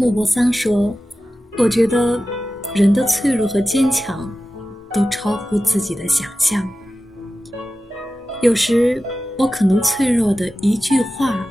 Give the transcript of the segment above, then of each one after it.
莫泊桑说：“我觉得人的脆弱和坚强都超乎自己的想象。有时我可能脆弱的一句话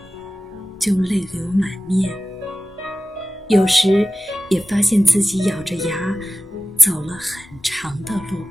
就泪流满面，有时也发现自己咬着牙走了很长的路。”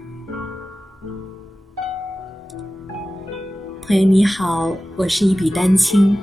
朋友你好，我是一笔丹青，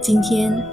今天。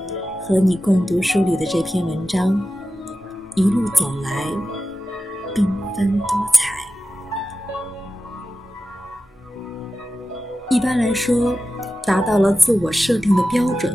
和你共读书里的这篇文章，一路走来，缤纷多彩。一般来说，达到了自我设定的标准，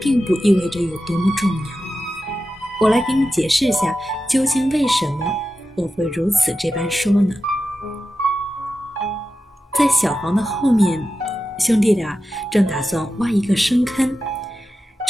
并不意味着有多么重要。我来给你解释一下，究竟为什么我会如此这般说呢？在小房的后面，兄弟俩正打算挖一个深坑。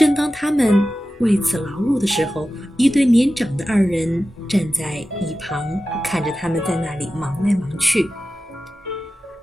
正当他们为此劳碌的时候，一对年长的二人站在一旁，看着他们在那里忙来忙去。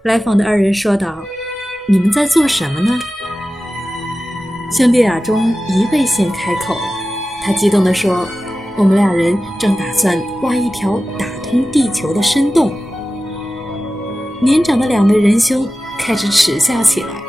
来访的二人说道：“你们在做什么呢？”兄弟俩中一位先开口，他激动地说：“我们俩人正打算挖一条打通地球的深洞。”年长的两位仁兄开始耻笑起来。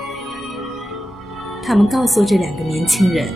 他们告诉这两个年轻人，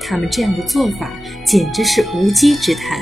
他们这样的做法简直是无稽之谈。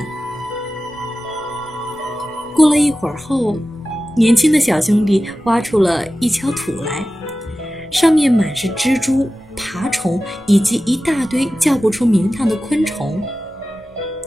过了一会儿后，年轻的小兄弟挖出了一锹土来，上面满是蜘蛛、爬虫以及一大堆叫不出名堂的昆虫。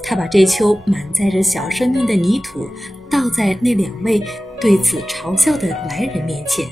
他把这丘满载着小生命的泥土倒在那两位对此嘲笑的来人面前。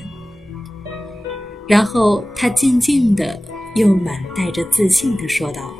然后他静静的，又满带着自信的说道：“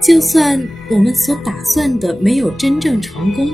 就算我们所打算的没有真正成功，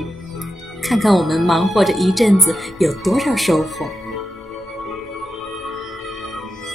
看看我们忙活着一阵子有多少收获。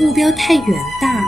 目标太远大，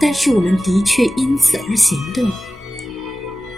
但是我们的确因此而行动，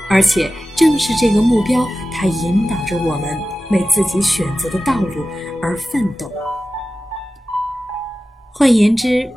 而且正是这个目标，它引导着我们为自己选择的道路而奋斗。”换言之，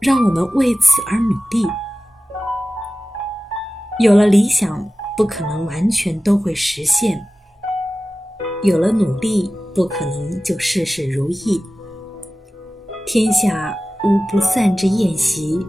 让我们为此而努力。有了理想，不可能完全都会实现；有了努力，不可能就事事如意。天下无不散之宴席，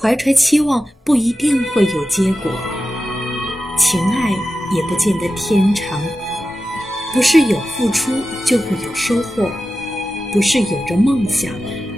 怀揣期望不一定会有结果，情爱也不见得天长，不是有付出就会有收获。不是有着梦想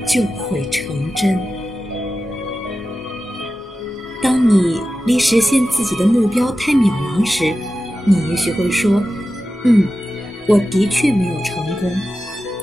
就会成真。当你离实现自己的目标太渺茫时，你也许会说：“嗯，我的确没有成功，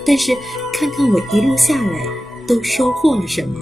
但是看看我一路下来都收获了什么？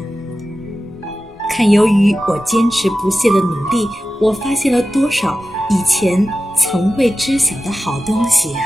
看由于我坚持不懈的努力，我发现了多少以前从未知晓的好东西呀！”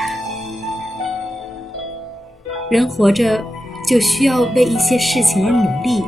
人活着就需要为一些事情而努力。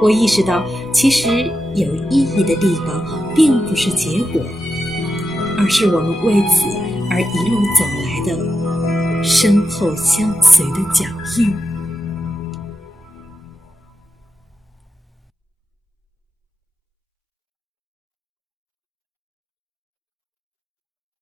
我意识到，其实有意义的地方并不是结果，而是我们为此而一路走来的身后相随的脚印。